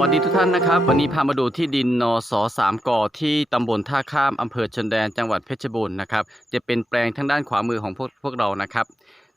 วัสดีทุกท่านนะครับ วันนี้พามาดูที่ดินนสสามกอที่ตำบลท่าข้ามอำเภอชนแดนจังหวัดเพชรบูรณ์นะครับ จะเป็นแปลงทางด้านขวามือของพวกพวกเรานะครับ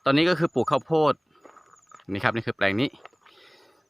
ตอนนี้ก็คือปลูกข้าวโพดนี่ครับนี่คือแปลงนี้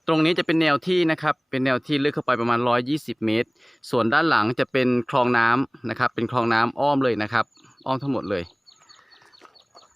ตรงนี้จะเป็นแนวที่นะครับ เป็นแนวที่ลึกเข้าไปประมาณ 120 เมตร ส่วนด้านหลังจะเป็นคลองน้ำนะครับ เป็นคลองน้ำอ้อมเลยนะครับ อ้อมทั้งหมดเลย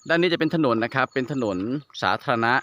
ด้านนี้จะเป็นถนนนะครับ เป็นถนนสาธารณะ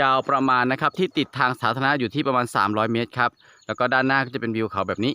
ยาวประมาณนะครับที่ติดทางสาธารณะอยู่ที่ประมาณ 300 เมตรครับ แล้วก็ด้านหน้าก็จะเป็นวิวเขาแบบนี้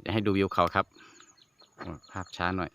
เดี๋ยวให้ดูวิวเขาครับ ภาพช้าหน่อย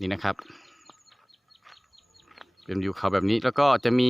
นี่นะครับ เป็นวิวเขาแบบนี้ แล้วก็จะมี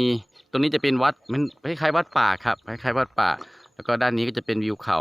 ตรงนี้จะเป็นวัดมันคล้ายๆวัดป่าครับคล้ายๆวัดป่า แล้วก็ด้านนี้ก็จะเป็นวิวเขา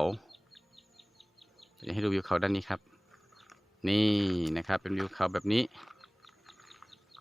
เดี๋ยวให้ดูวิวเขาด้านนี้ครับ นี่นะครับเป็นวิวเขาแบบนี้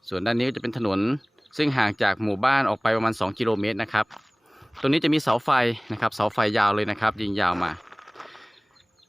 ส่วนด้านนี้ก็จะเป็นถนน ซึ่งห่างจากหมู่บ้านออกไปประมาณ 2 กิโลเมตรนะครับ ตรงนี้จะมีเสาไฟนะครับเสาไฟยาวเลยนะครับ ยิงยาวมา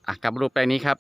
อะกลับมาดูแปลงนี้ครับ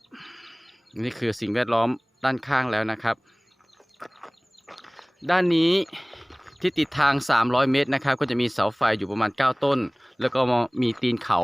นี่คือสิ่งแวดล้อมด้านข้างแล้วนะครับ ด้านนี้ที่ติดทาง 300 เมตรนะครับ ก็จะมีเสาไฟอยู่ประมาณ 9 ต้น แล้วก็มีตีนเขา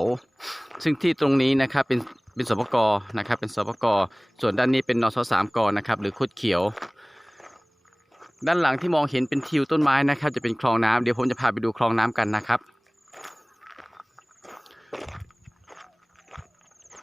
ซึ่งที่ตรงนี้นะครับเป็นเป็นสปกนะครับเป็นสปกส่วนด้านนี้เป็นนสสามกนะครับ หรือคุดเขียว ด้านหลังที่มองเห็นเป็นทิวต้นไม้นะครับ จะเป็นคลองน้ำเดี๋ยวผมจะพาไปดูคลองน้ำกันนะครับ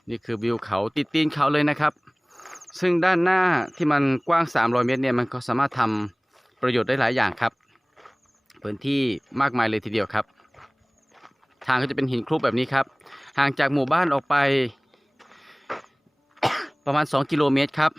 นี่คือวิวเขาติดตีนเขาเลยนะครับ ซึ่งด้านหน้าที่มันกว้าง 300 เมตรเนี่ยมันก็สามารถทำประโยชน์ได้หลายอย่างครับ พื้นที่มากมายเลยทีเดียวครับ ทางก็จะเป็นหินคลุกแบบนี้ครับ ห่างจากหมู่บ้านออกไปประมาณ 2 กิโลเมตรครับ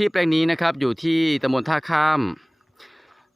ที่แปลงนี้นะครับอยู่ที่ตำบลท่าข้าม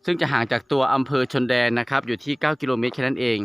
ซึ่งจะห่างจากตัวอำเภอชนแดนนะครับอยู่ที่ 9 กิโลเมตรแค่นั้นเอง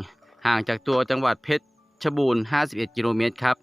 ห่างจากตัวจังหวัดเพชรชบูรณ์ 51 กิโลเมตรครับ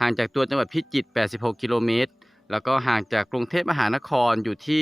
ห่างจากตัวจังหวัดพิจิตร 86 กิโลเมตร แล้วก็ห่างจากกรุงเทพมหานครอยู่ที่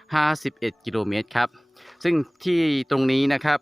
351 กิโลเมตรครับ ซึ่งที่ตรงนี้นะครับ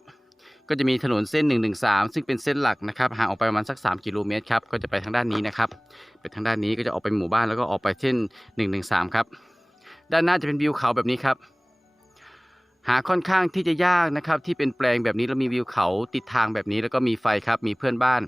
ก็จะมีถนนเส้น 113 ซึ่งเป็นเส้นหลักนะครับห่างออกไปประมาณสัก 3 กิโลเมตรครับก็จะไปทางด้านนี้นะครับไปทางด้านนี้ก็จะออกไปหมู่บ้านแล้วก็ออกไปเส้น 113 ครับ ด้านหน้าจะเป็นวิวเขาแบบนี้ครับ หาค่อนข้างที่จะยากนะครับ ที่เป็นแปลงแบบนี้แล้วมีวิวเขาติดทางแบบนี้แล้วก็มีไฟครับมีเพื่อนบ้าน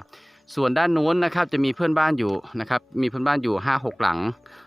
ส่วนด้านโน้นนะครับจะมีเพื่อนบ้านอยู่นะครับมีเพื่อนบ้านอยู่ 5 6 หลัง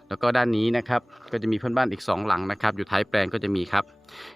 แล้วก็ด้านนี้นะครับก็จะมีเพื่อนบ้านอีก 2 หลังนะครับ อยู่ท้ายแปลงก็จะมีครับ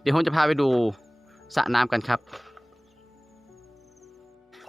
เดี๋ยวผมจะพาไปดูสระน้ำกันครับ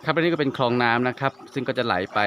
ครับอันนี้ก็เป็นคลองน้ำนะครับ ซึ่งก็จะไหลไป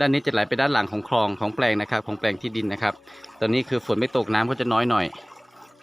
ด้านนี้จะไหลไปด้านหลังของคลองของแปลงนะครับ ของแปลงที่ดินนะครับ ตอนนี้คือฝนไม่ตกน้ำก็จะน้อยหน่อย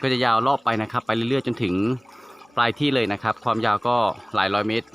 ก็จะยาวรอบไปนะครับ ไปเรื่อยๆจนถึงปลายที่เลยนะครับ ความยาวก็หลายร้อยเมตร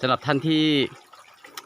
สำหรับท่านที่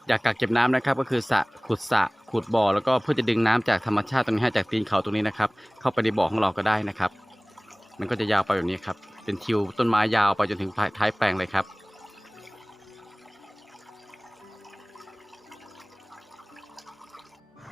อยากกักเก็บน้ำนะครับ ก็คือสะขุดสระขุดบ่อแล้วก็เพื่อจะดึงน้ำจากธรรมชาติตรงนี้จากตีนเขาตรงนี้นะครับ เข้าไปในบ่อของเราก็ได้นะครับ มันก็จะยาวไปแบบนี้ครับ เป็นทิวต้นไม้ยาวไปจนถึงท้ายแปลงเลยครับ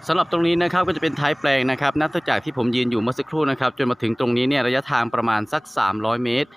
สำหรับตรงนี้นะครับก็จะเป็นท้ายแปลงนะครับนับจากที่ผมยืนอยู่เมื่อสักครู่นะครับ จนมาถึงตรงนี้เนี่ยระยะทางประมาณสัก 300 เมตร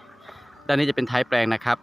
ด้านนี้จะเป็นท้ายแปลงนะครับ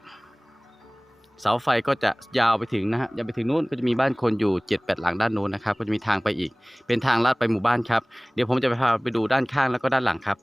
เสาไฟก็จะยาวไปถึงนะฮะยาวไปถึงนู้นก็จะมีบ้านคนอยู่ 7-8 หลังด้านนู้นนะครับ ก็จะมีทางไปอีก เป็นทางลาดไปหมู่บ้านครับ เดี๋ยวผมจะไปพาไปดูด้านข้างแล้วก็ด้านหลังครับ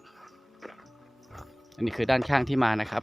อันนี้คือด้านข้างที่มานะครับ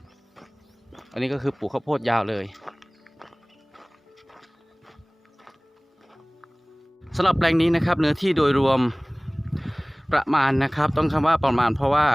อันนี้ก็คือปลูกข้าวโพดยาวเลยสำหรับแปลงนี้นะครับ เนื้อที่โดยรวมประมาณนะครับ ต้องคำว่าประมาณเพราะว่า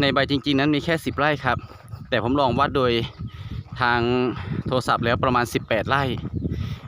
ในใบจริง ๆ นั้นมีแค่ 10 ไร่ครับ แต่ผมลองวัดโดยทางโทรศัพท์แล้วประมาณ 18 ไร่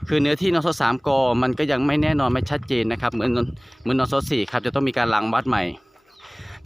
คือเนื้อที่นสสามกมันก็ยังไม่แน่นอนไม่ชัดเจนนะครับ เหมือนเหมือนนสสี่ครับจะต้องมีการลังวัดใหม่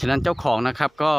ฉะนั้นเจ้าของนะครับก็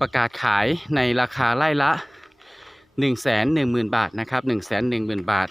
ประกาศขายในราคาไร่ละ 1 1 0 0 0 0 บาทนะครับ1 1 0 0 0 0 บาท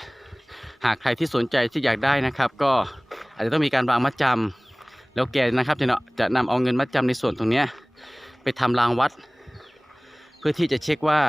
หากใครที่สนใจที่อยากได้นะครับ ก็อาจจะต้องมีการวางมัดจำแล้วแกนะครับจะเนาะจะนำเอาเงินมัดจำในส่วนตรงนี้ไปทำรางวัด เพื่อที่จะเช็คว่า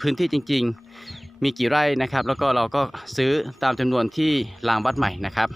พื้นที่จริง ๆมีกี่ไร่นะครับ แล้วก็เราก็ซื้อตามจำนวนที่รางวัดใหม่นะครับ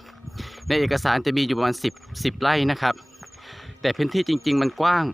ในเอกสารจะมีอยู่ประมาณ 10 10 ไร่นะครับ แต่พื้นที่จริง ๆ มันกว้าง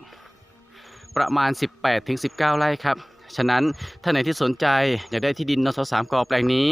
ประมาณ 18ถึง19 ไร่ครับ ฉะนั้นท่านไหนที่สนใจอยากได้ที่ดินนสสามกอแปลงนี้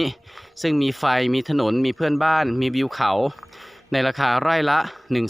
ซึ่งมีไฟมีถนนมีเพื่อนบ้าน มีวิวเขา ในราคาไร่ละ 1 1 0 0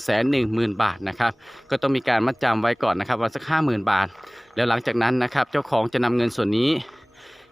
0 0 บาทนะครับ ก็ต้องมีการมัดจำไว้ก่อนนะครับวันสัก 50,000 บาท แล้วหลังจากนั้นนะครับ เจ้าของจะนำเงินส่วนนี้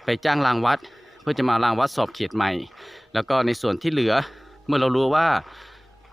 ไปจ้างรางวัด เพื่อจะมารางวัดสอบเขตใหม่ แล้วก็ในส่วนที่เหลือเมื่อเรารู้ว่า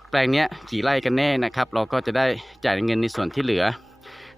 แปลงนี้กี่ไร่กันแน่นะครับ เราก็จะได้จ่ายเงินในส่วนที่เหลือ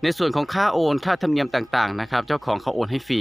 ในส่วนของค่าโอนค่าธรรมเนียมต่างๆนะครับ เจ้าของเขาโอนให้ฟรี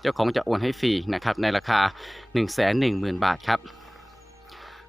เจ้าของจะโอนให้ฟรีนะครับในราคา 1 1 0 0 0 0 บาทครับ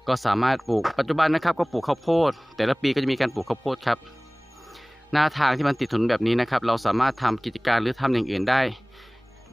ก็สามารถปลูกปัจจุบันนะครับ ก็ปลูกข้าวโพด แต่ละปีก็จะมีการปลูกข้าวโพดครับ หน้าทางที่มันติดถนนแบบนี้นะครับ เราสามารถทำกิจการหรือทำอย่างอื่นได้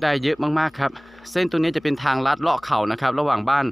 ได้เยอะมากๆครับ เส้นตรงนี้จะเป็นทางลัดเลาะเขานะครับ ระหว่างบ้าน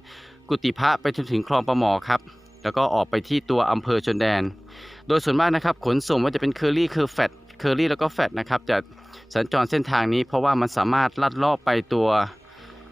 กุฏิพระไปจนถึงคลองประหมอครับแล้วก็ออกไปที่ตัวอำเภอชนแดน โดยส่วนมากนะครับ ขนส่งว่าจะเป็นเคอรี่คือแฟต เคอรี่แล้วก็แฟตนะครับจะสัญจรเส้นทางนี้ เพราะว่ามันสามารถลัดลาะไปตัว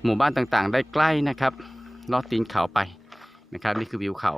หมู่บ้านต่างๆ ได้ใกล้นะครับลอดตีนเขาไปนะครับนี่คือวิวเขา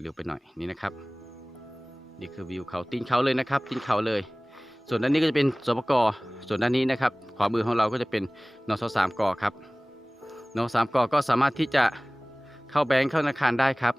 เร็วไปหน่อยนี่นะครับ นี่คือวิวเขาตีนเขาเลยนะครับตีนเขาเลย ส่วนด้านนี้ก็จะเป็นสปกส่วนด้านนี้นะครับ ขวามือของเราก็จะเป็นนสสามกครับนสามกก็สามารถที่จะเข้าแบงค์เข้าธนาคารได้ครับ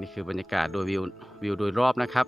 นี่คือบรรยากาศโดยวิววิวโดยรอบนะครับ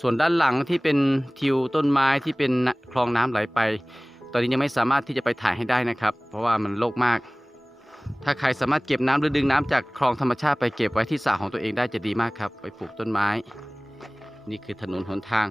ส่วนด้านหลังที่เป็นทิวต้นไม้ที่เป็นคลองน้ำไหลไป ตอนนี้ยังไม่สามารถที่จะไปถ่ายให้ได้นะครับ เพราะว่ามันโลกมาก ถ้าใครสามารถเก็บน้ำหรือดึงน้ำจากคลองธรรมชาติไปเก็บไว้ที่สระของตัวเองได้จะดีมากครับ ไปปลูกต้นไม้ นี่คือถนนหนทาง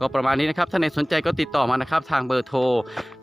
ก็ประมาณนี้นะครับ ถ้าในสนใจก็ติดต่อมานะครับ ทางเบอร์โทร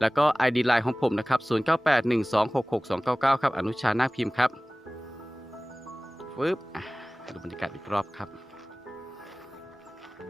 แล้วก็ ID ไลน์ของผมนะครับ0981266299 ครับ อนุชานาคพิมพ์ครับปึ๊บ ดูบรรยากาศอีกรอบครับ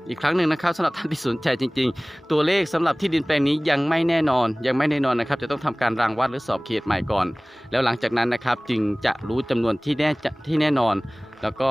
อีกครั้งหนึ่งนะครับสำหรับท่านที่สนใจจริง ๆ ตัวเลขสำหรับที่ดินแปลงนี้ยังไม่แน่นอน ยังไม่แน่นอนนะครับ จะต้องทำการรางวัดหรือสอบเขตใหม่ก่อน แล้วหลังจากนั้นนะครับ จึงจะรู้จำนวนที่แน่ที่แน่นอน แล้วก็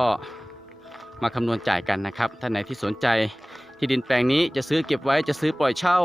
มาคำนวณจ่ายกันนะครับท่านไหนที่สนใจที่ดินแปลงนี้จะซื้อเก็บไว้จะซื้อปล่อยเช่า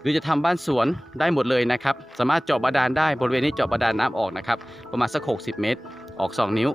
หรือจะทำบ้านสวนได้หมดเลยนะครับ สามารถเจาะบาดาลได้บริเวณนี้เจาะบาดาลน้ำออกนะครับ ประมาณสัก 60 เมตร ออก 2 นิ้ว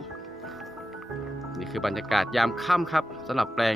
นี่คือบรรยากาศยามค่ำครับสำหรับแปลง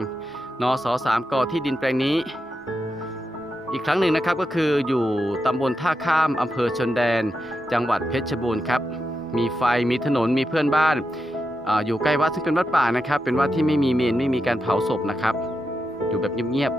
นสสามกที่ดินแปลงนี้ อีกครั้งหนึ่งนะครับก็คืออยู่ตำบลท่าข้ามอำเภอชนแดน จังหวัดเพชรบูรณ์ครับ มีไฟมีถนนมีเพื่อนบ้านออยู่ใกล้วัดซึ่งเป็นวัดป่านะครับ เป็นวัดที่ไม่มีเมนไม่มีการเผาศพนะครับ อยู่แบบเงียบ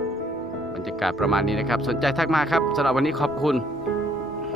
ๆบรรยากาศประมาณนี้นะครับ สนใจทักมาครับสำหรับวันนี้ขอบคุณ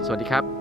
สวัสดีครับ